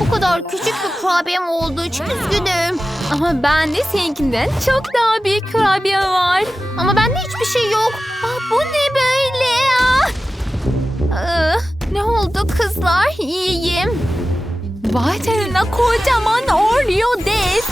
Bu kadar küçük bir kurabiyem olduğu için üzgünüm. Ama bende seninkinden çok daha büyük kurabiye var. Ama bende hiçbir şey yok. Ah, bu ne böyle? Ah! Ne oldu kızlar? İyiyim. Vay canına kocaman Oreo dev.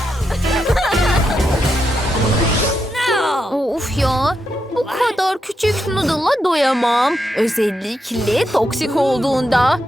Of ya. Bu kadar küçük noodle'a doyamam. Özellikle toksik olduğunda.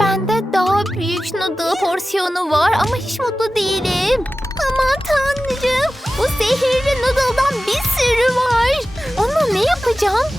Bende daha büyük noodle porsiyonu var ama hiç mutlu değilim. Aman tanrım. Bu zehirli noodle'dan bir sürü var. Onunla ne yapacağım?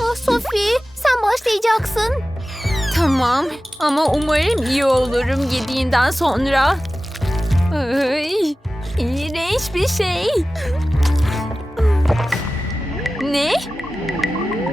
Ah Sophie sen başlayacaksın. Tamam ama umarım iyi olurum yediğinden sonra. Ay, iğrenç bir şey. Ne?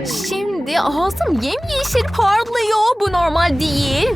Şimdi ağzım yemyeşil parlıyor. Bu normal değil.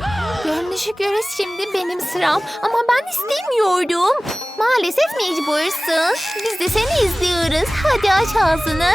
Görünüşe göre şimdi benim sıram ama ben istemiyorum. Maalesef mecbursun. Biz de seni izliyoruz. Hadi aç ağzını.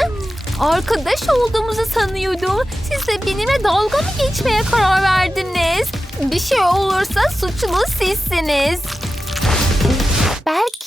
Arkadaş olduğumuzu sanıyordum. Siz de benimle dalga mı geçmeye karar verdiniz? Bir şey olursa suçlu sizsiniz.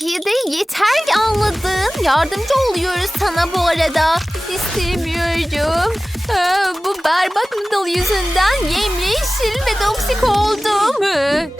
Belki de yeter anladın. Yardımcı oluyoruz sana bu arada. İstemiyorum. Aa, bu berbat noodle yüzünden yemyeşil ve toksik oldum. Ee,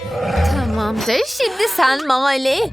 Tamamdır. Şimdi sen Mali.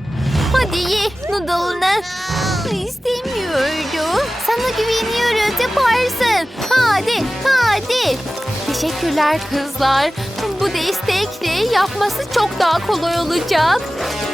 Hadi ye noodle'ını. İstemiyorum. Sana güveniyoruz. Yaparsın. Hadi, hadi. Teşekkürler kızlar. Bu destekle yapması çok daha kolay olacak.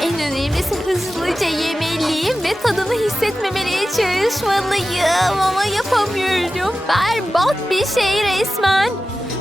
En önemlisi hızlıca yemeliyim ve tadını hissetmemeye çalışmalıyım ama yapamıyorum. Berbat bir şey resmen.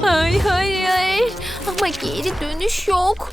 Ay hayır. Ama geri dönüş yok.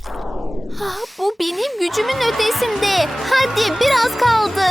Ah, bu benim gücümün ötesinde. Hadi biraz kaldı.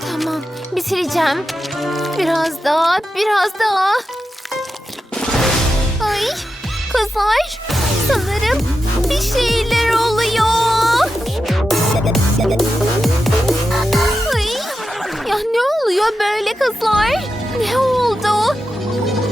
Tamam bitireceğim. Biraz daha, biraz daha. Ay kızlar sanırım bir şeyler oluyor. Ay, ya ne oluyor böyle kızlar? Ne oldu?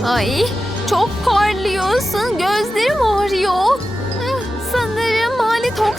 Ay çok parlıyorsun. Gözlerim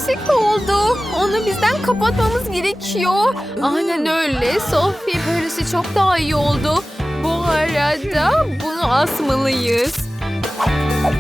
Toksik oldu. Onu bizden kapatmamız gerekiyor. Aynen öyle. Sophie böylesi çok daha iyi oldu. Bu arada bunu asmalıyız.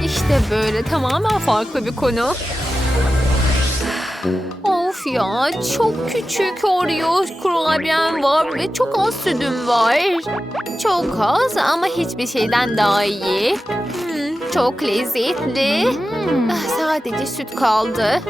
İşte böyle tamamen farklı bir konu. Of ya çok küçük Oreo kurabiyem var ve çok az sütüm var. Çok az ama hiçbir şeyden daha iyi. Hmm, çok lezzetli. Ah, Sadece süt kaldı.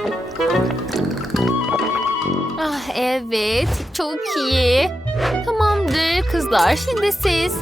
Ah evet çok iyi. Tamamdır kızlar şimdi siz.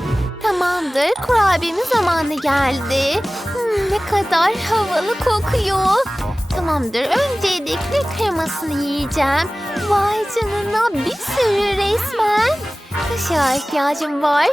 Tamamdır kurabiyemin zamanı geldi. Hmm, ne kadar havalı kokuyor. Tamamdır öncelikle kremasını yiyeceğim. Vay canına bir sürü resmen. Kaşığa ihtiyacım var.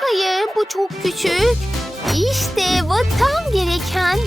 Hayır bu çok küçük. İşte bu tam gereken.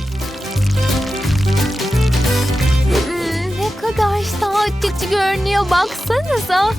Hmm, ne kadar saatçi görünüyor baksanıza.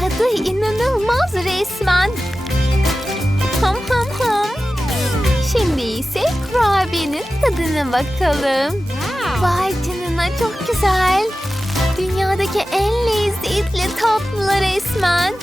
Tadı inanılmaz resmen. Ham ham ham. Şimdi ise kurabiyenin tadına bakalım. Vay canına çok güzel. Dünyadaki en lezzetli tatlı resmen.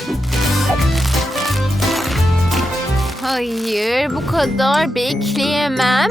Hayır bu kadar bekleyemem.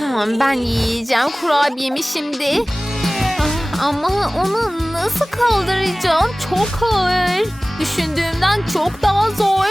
Tamam ben yiyeceğim kurabiyemi şimdi. Ah, Ama onu nasıl kaldıracağım? Çok ağır. Düşündüğümden çok daha zor.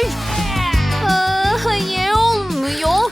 Aa, hayır olmuyor.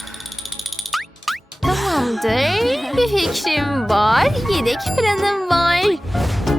Tamamdır. Bir fikrim var. Yedek planım var.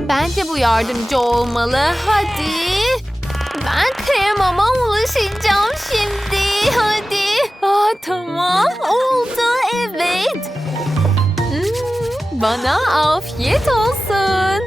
Bence bu yardımcı olmalı. Hadi. Ben kremama ulaşacağım şimdi. Hadi. Tamam oldu evet. Hmm, bana afiyet olsun.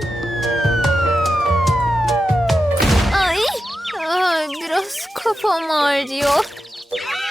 Ay, ay biraz kafam ağrıyor.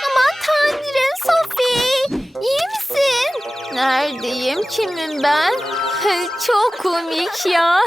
Aman tanrım Sophie. iyi misin? Neredeyim? Kimim ben? Çok komik ya.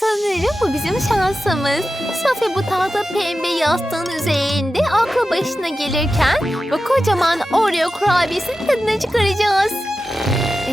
Sanırım bu bizim şansımız. Sophie bu tahta pembe yastığın üzerinde aklı başına gelirken bu kocaman Oreo kurabiyesinin tadını çıkaracağız.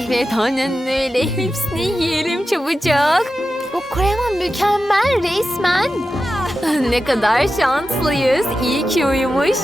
Evet aynen öyle. Hepsini yiyelim çabucak. Bu krema mükemmel resmen. Ne kadar şanslıyız. İyi ki uyumuş.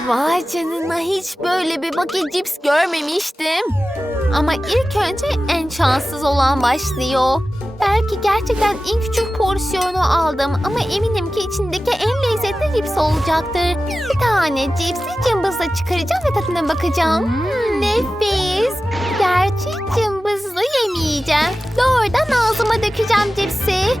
Vay canına hiç böyle bir paket cips görmemiştim. Ama ilk önce en şanssız olan başlıyor. Belki gerçekten en küçük porsiyonu aldım ama eminim ki içindeki en lezzetli cips olacaktır. Bir tane cipsi cımbızla çıkaracağım ve tadına bakacağım. Hmm, nefis. Gerçi cımbızlı yemeyeceğim. Doğrudan ağzıma dökeceğim cipsi.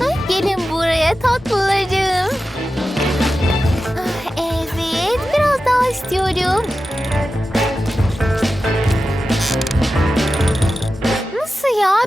Ha, gelin buraya tatlılarım.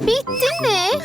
Bitti mi?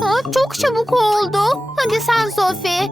Ha, çok çabuk oldu. Hadi sen Sophie.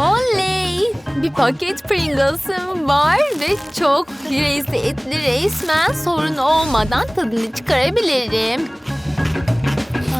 Oley! Bir paket Pringles'ım var ve çok lezzetli resmen sorun olmadan tadını çıkarabilirim.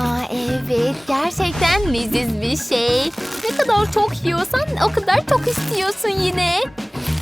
Aa, evet, Gerçekten leziz bir şey. Ne kadar çok yiyorsan o kadar çok istiyorsun yine.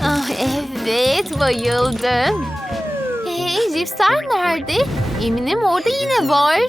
Ah evet bayıldım. Hey, cipsler nerede? Eminim orada yine var.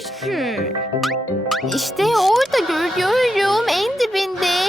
İşte orada görüyorum en dibinde.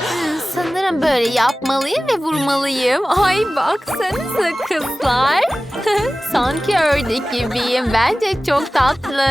Hmm, Sanırım böyle yapmalıyım ve vurmalıyım. Ay baksanıza kızlar. Sanki ördek gibiyim. Bence çok tatlı.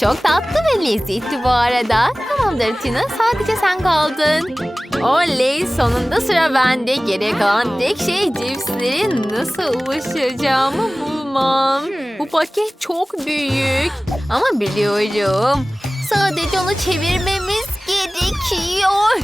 Çok tatlı ve lezzetli bu arada. Tamamdır Tina sadece sen kaldın. Oley sonunda sıra bende. Geriye kalan tek şey cipslerin nasıl ulaşacağımı bulmam. Bu paket çok büyük. Ama biliyorum. Sadece onu çevirmemiz gerekiyor.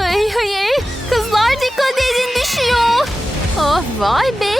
Ay hayır. Kızlar dikkat edin düşüyor. Oh vay be.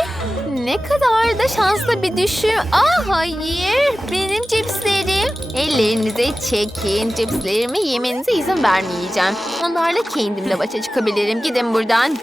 Ne kadar da şanslı bir düşüm. Ah hayır. Benim cipslerim. Ellerinize çekin. Cipslerimi yemenize izin vermeyeceğim. Onlarla kendimle başa çıkabilirim. Gidin buradan.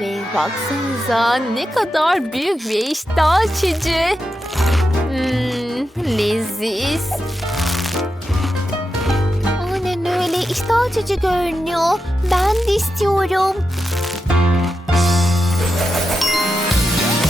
Evet baksanıza ne kadar büyük ve iştah açıcı. Hmm, leziz. Aynen öyle iştah açıcı görünüyor. Ben de istiyorum.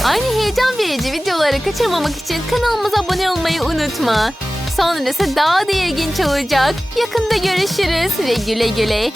Aynı heyecan verici videoları kaçırmamak için kanalımıza abone olmayı unutma. Sonrası daha da ilginç olacak. Yakında görüşürüz ve güle güle.